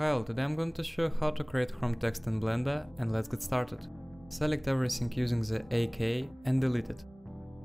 All, today I'm going to show how to create Chrome text in Blender and let's get started. Select everything using the A key and delete it.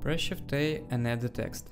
Press Shift A and add the text.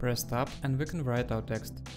Press Tab and we can write our text.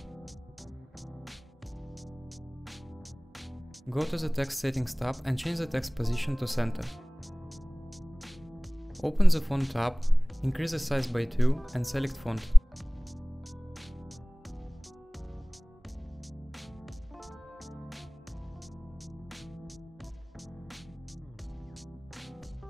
Go to the text settings tab and change the text position to center. Open the font tab, increase the size by 2 and select font.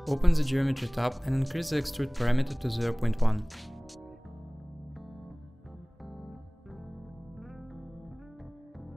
Open the geometry tab and increase the extrude parameter to 0.1.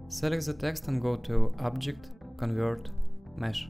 Select the text and go to Object, Convert, Mesh.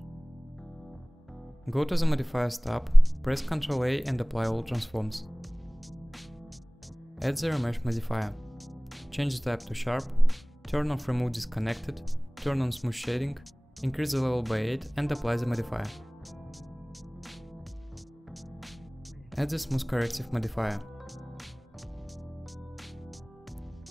Go to the Modifiers tab, press Ctrl A and apply all transforms. Add the Remesh modifier. Change the type to Sharp, turn off Remove Disconnected, turn on Smooth Shading, increase the level by 8 and apply the modifier. Add the Smooth Corrective modifier.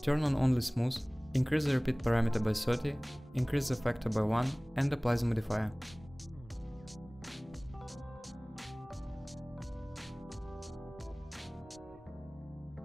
Turn on Only Smooth Increase the repeat parameter by 30, increase the factor by 1 and apply the modifier.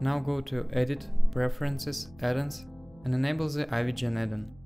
Now go to Edit, Preferences, Add-ons and enable the IvyGen add-on.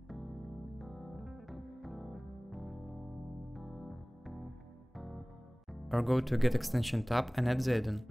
Or go to Get Extension tab and add the add-on.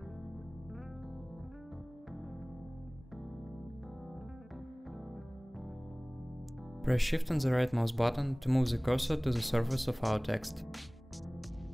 Press Shift and the right mouse button to move the cursor to the surface of our text.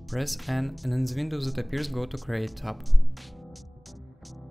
Press N and in the window that appears go to Create tab.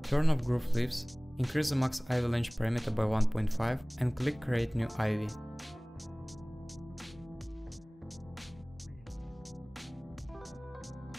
Turn off Grow Leaves, increase the max Ivy length parameter by 1.5 and click Create new Ivy.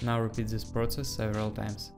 Now repeat this process several times.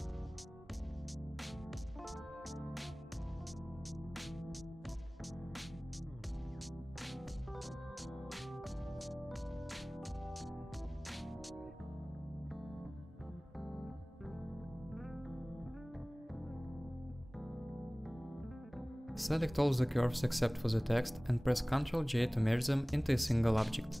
Select all the curves except for the text and press Ctrl J to merge them into a single object.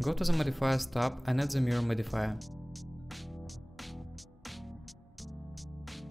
Go to the Modifiers tab and add the Mirror modifier.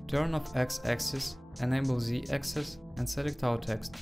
Turn off X-axis, enable Z-axis and select our text.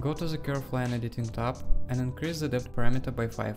Go to the Curve Line Editing tab and increase the depth parameter by 5.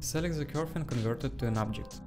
Select the curve and convert it to an object.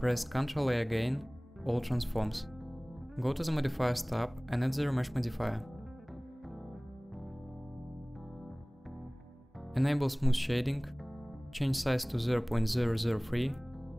Press Ctrl A again, all transforms. Go to the Modifiers tab and add the Remesh modifier. Enable Smooth Shading, change size to 0.003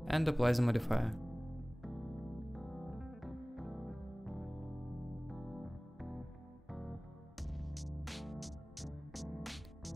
and apply the modifier.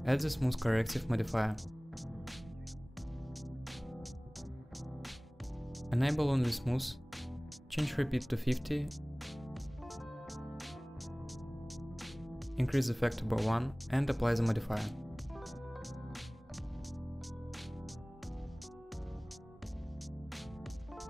Add the smooth corrective modifier. Enable only smooth, change repeat to 50, increase the factor by 1 and apply the modifier.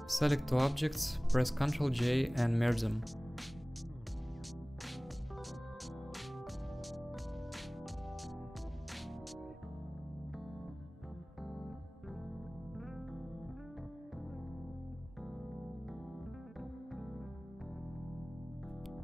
Select two objects, press Ctrl J and merge them.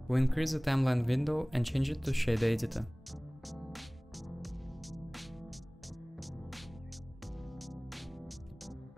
We increase the timeline window and change it to Shader Editor.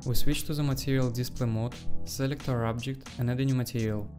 We switch to the Material Display mode, select our object and add a new material.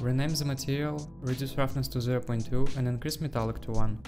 Rename the material, reduce roughness to 0.2 and increase metallic to 1.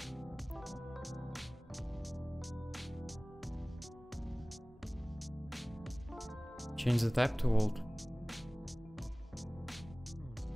Change the type to World.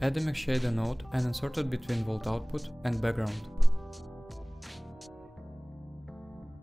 Add a mix shader node and insert it between World output and background.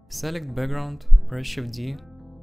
Select background, press Shift D,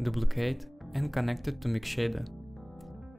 duplicate and connect it to mix shader.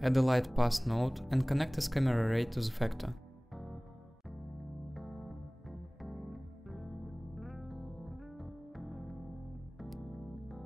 Add a light path node and connect this camera ray to the factor.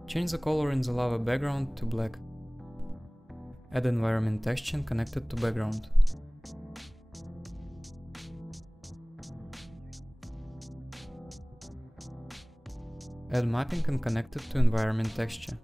Change the color in the lava background to black. Add environment texture connected to background. Add mapping and connect it to environment texture.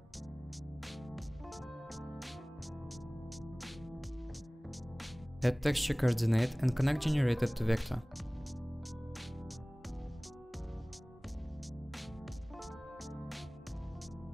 Add texture coordinate and connect generated to vector.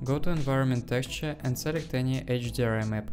Go to environment texture and select any HDRI map.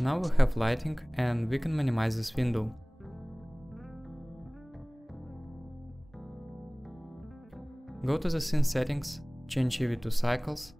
Now we have lighting and we can minimize this window. Go to the scene settings, change EEVEE to cycles,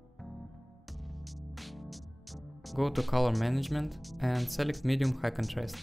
go to color management and select medium high contrast.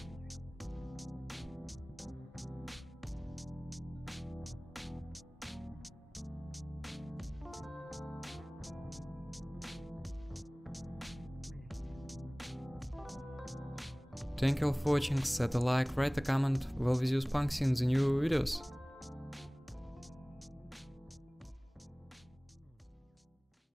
Thank you all for watching, set a like, write a comment, we'll visit you in the new videos.